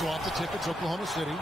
So off the tip, it's Oklahoma City.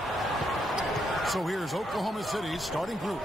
So here's Oklahoma City's starting group.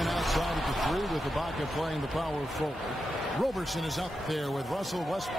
And outside at the three with Ibaka playing the power forward. Roberson is up there with Russell Westbrook.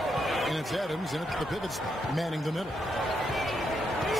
And it's Adams, and it's the pivots manning the middle.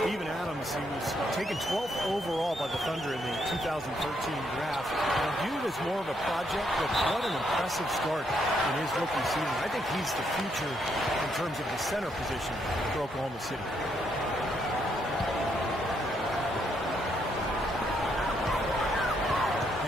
Steven Adams, he was taken 12th overall by the Thunder in the 2013 draft. And viewed as more of a project, but what an impressive start in his rookie season. I think he's the future in terms of the center position for Oklahoma City.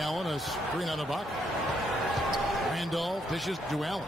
Allen, a screen on the buck. Randolph dishes to Allen.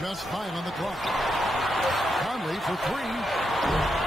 Just five on the clock. Conley for three.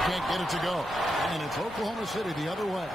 Can't get it to go. And it's Oklahoma City the other way.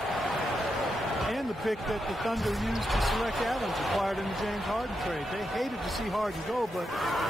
And the pick that the Thunder used to select Adams acquired in the James Harden trade. They hated to see Harden go, but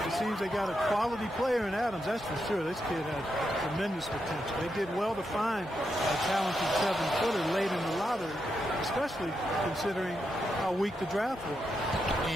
it seems they got a quality player in Adams. That's for sure. This kid has tremendous potential. They did well to find a talented seven-footer late in the lottery, especially considering how weak the draft was.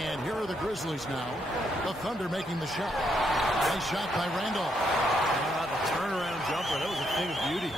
And here are the Grizzlies now. The Thunder making the shot. Nice shot by Randolph. Ah, the turnaround jumper. That was a thing of beauty.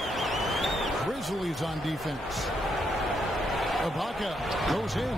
Grizzlies on defense. Ibaka goes in.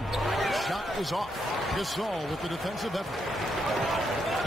Shot is off. Gasol with the defensive effort.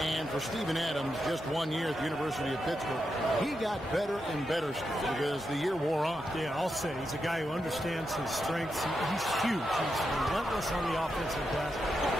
And for Steven Adams, just one year at the University of Pittsburgh, he got better and better because the year wore on. Yeah, I'll say he's a guy who understands his strengths. He, he's huge. He's relentless on the offensive glass.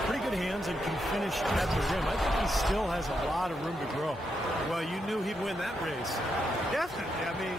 Pretty good hands and can finish at the rim. I think he still has a lot of room to grow. Well, you knew he'd win that race. Definitely. I mean,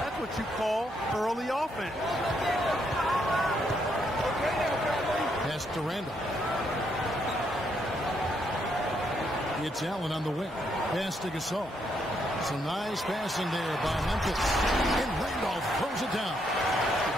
that's what you call early offense. To Randall. It's Allen on the wing. Pass to Gasol. Some nice passing there by Memphis. And Randolph throws it down.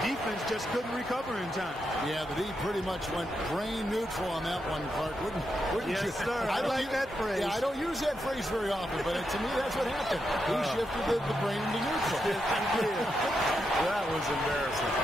The defense just couldn't recover in time. Yeah, but he pretty much went brain neutral on that one, Clark. Wouldn't, wouldn't yes, you? sir. I, don't like use, that phrase. Yeah, I don't use that phrase very often, but to me, that's what happened. He uh, shifted the, the brain into neutral. that was embarrassing.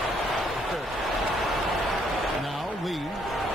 now Lee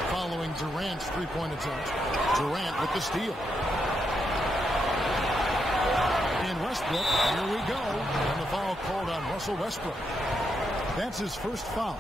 following Durant's three-point attempt. Durant with the steal. And Westbrook, here we go. And the foul called on Russell Westbrook. That's his first foul.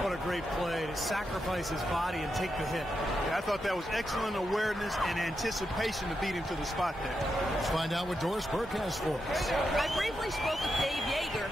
What a great play to sacrifice his body and take the hit. Yeah, I thought that was excellent awareness and anticipation to beat him to the spot there. Let's find out what Doris Burke has for us. I briefly spoke with Dave Joerger.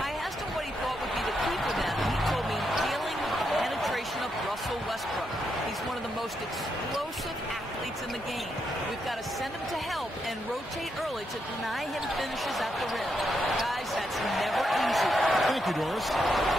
I asked him what he thought would be the key for them. He told me dealing with the penetration of Russell Westbrook. He's one of the most explosive athletes in the game. We've got to send him to help and rotate early to deny him finishes at the rim. Guys, that's never easy. Thank you, Doris.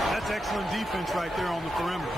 That's excellent defense right there on the perimeter.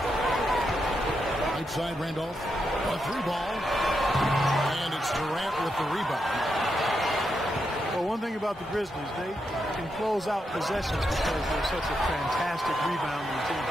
Right side, Randolph. A three ball. About the Grizzlies, they can close out possessions because they're such a fantastic rebounding team.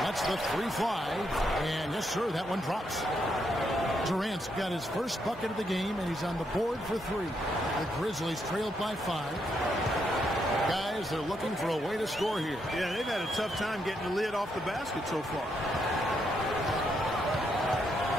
That's the three fly. And yes, sir, that one drops. Durant's got his first bucket of the game, and he's on the board for three. The Grizzlies trailed by five. Guys, they're looking for a way to score here. Yeah, they've had a tough time getting the lid off the basket so far.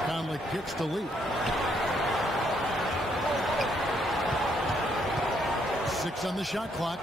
Conley kicks the Lee. Six on the shot clock.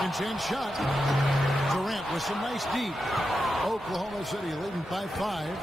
And change shot. Durant with some nice deep. Oklahoma City leading by five.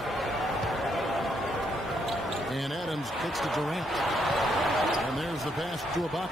And Adams kicks to Durant. And there's the pass to Ibaka.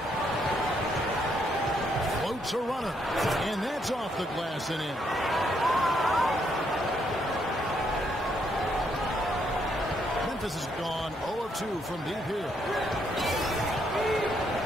Floats a runner. And that's off the glass and in. Memphis is gone 0 of 2 from deep here.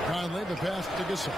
Conley, the pass to Gasol.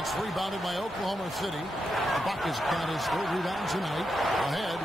It's rebounded by Oklahoma City. Ibaka's got his third rebound tonight. Ahead.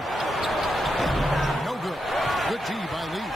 No good. Good tee by Lee.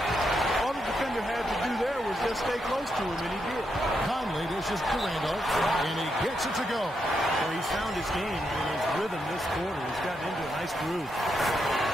All the defender had to do there was just stay close to him, and he did. Conley dishes to Randolph, and he gets it to go. Well, he's found his game and his rhythm this quarter. He's gotten into a nice groove.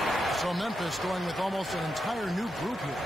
So Memphis going with almost an entire new group here.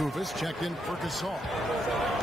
Koufos checked in for Gasol.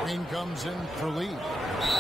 Green comes in for Lee.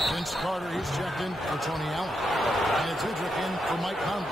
Vince Carter, he's checked in for Tony Allen. And it's Udrih in for Mike Conley.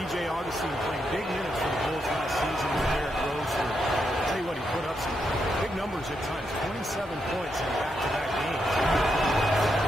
DJ Augustin playing big minutes for the Bulls last season with Derrick Rose. I'll tell you what, he put up some big numbers at times. 27 points in back-to-back games.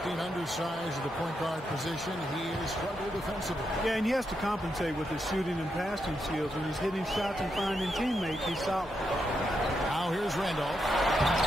And for Augustin, undersized at the point guard position, he is struggled defensively. Yeah, and he has to compensate with his shooting and passing skills. When he's hitting shots and finding teammates, he's solid. Now here's Randolph.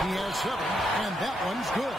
He has seven, and that one's good.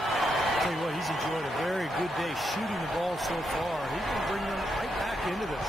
Tell you what, he's enjoyed a very good day shooting the ball so far. He can bring them right back into this.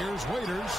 Here's Waiters.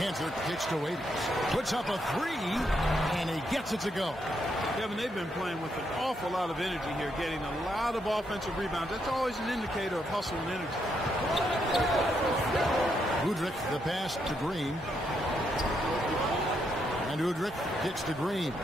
Kanter kicks to Waiters. Puts up a three, and he gets it to go. Kevin, they've been playing with an awful lot of energy here, getting a lot of offensive rebounds. That's always an indicator of hustle and energy. Udrih, the pass to Green. And Udrih gets to Green.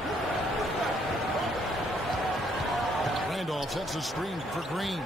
Randolph sets a screen for Green.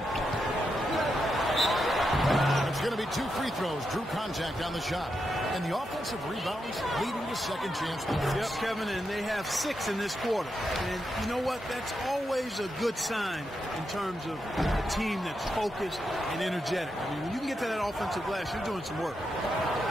It's going to be two free throws. Drew contact on the shot. And the offensive rebounds leading to second chance. Yep, Kevin, and they have six in this quarter. And you know what? That's always a good sign in terms of a team that's focused and energetic. I mean, when you can get to that offensive glass, you're doing some work.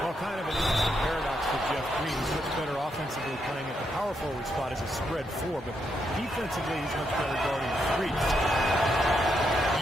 Well, kind of an interesting paradox for Jeff Green. He's much better offensively playing at the power forward spot as a spread four, but defensively he's much better guarding three.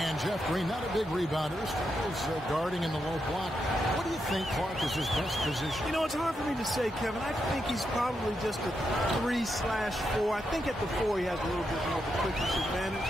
And Jeff Green, not a big rebounder, struggles uh, guarding in the low block. What do you think, Clark, is his best position? You know, it's hard for me to say, Kevin. I think he's probably just a three slash four. I think at the four he has a little bit more of a quickness advantage.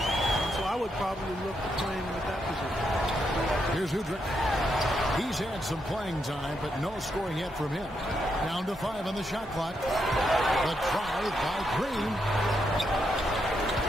So I would probably look to playing him at that position. Here's Udrih. He's had some playing time, but no scoring yet from him. Down to five on the shot clock. The try by Green.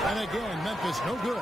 And again, Memphis no good.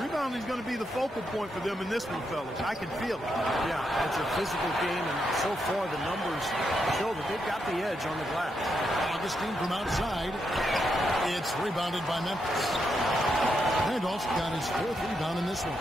Rebounding is going to be the focal point for them in this one, fellas. I can feel it. Yeah, it's a physical game, and so far the numbers show that they've got the edge on the glass. Augustin from outside. It's rebounded by Memphis. Randolph's got his fourth rebound in this one.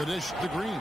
The dish to Green.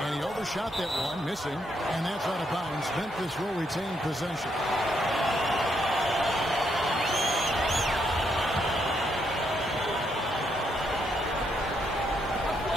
And he overshot that one, missing, and that's out of bounds. Memphis will retain possession.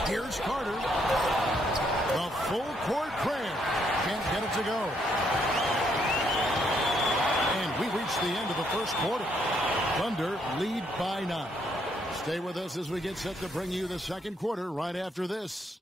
Here's Carter. The full court prayer. To go. And we reach the end of the first quarter. Thunder lead by nine. Stay with us as we get set to bring you the second quarter right after this.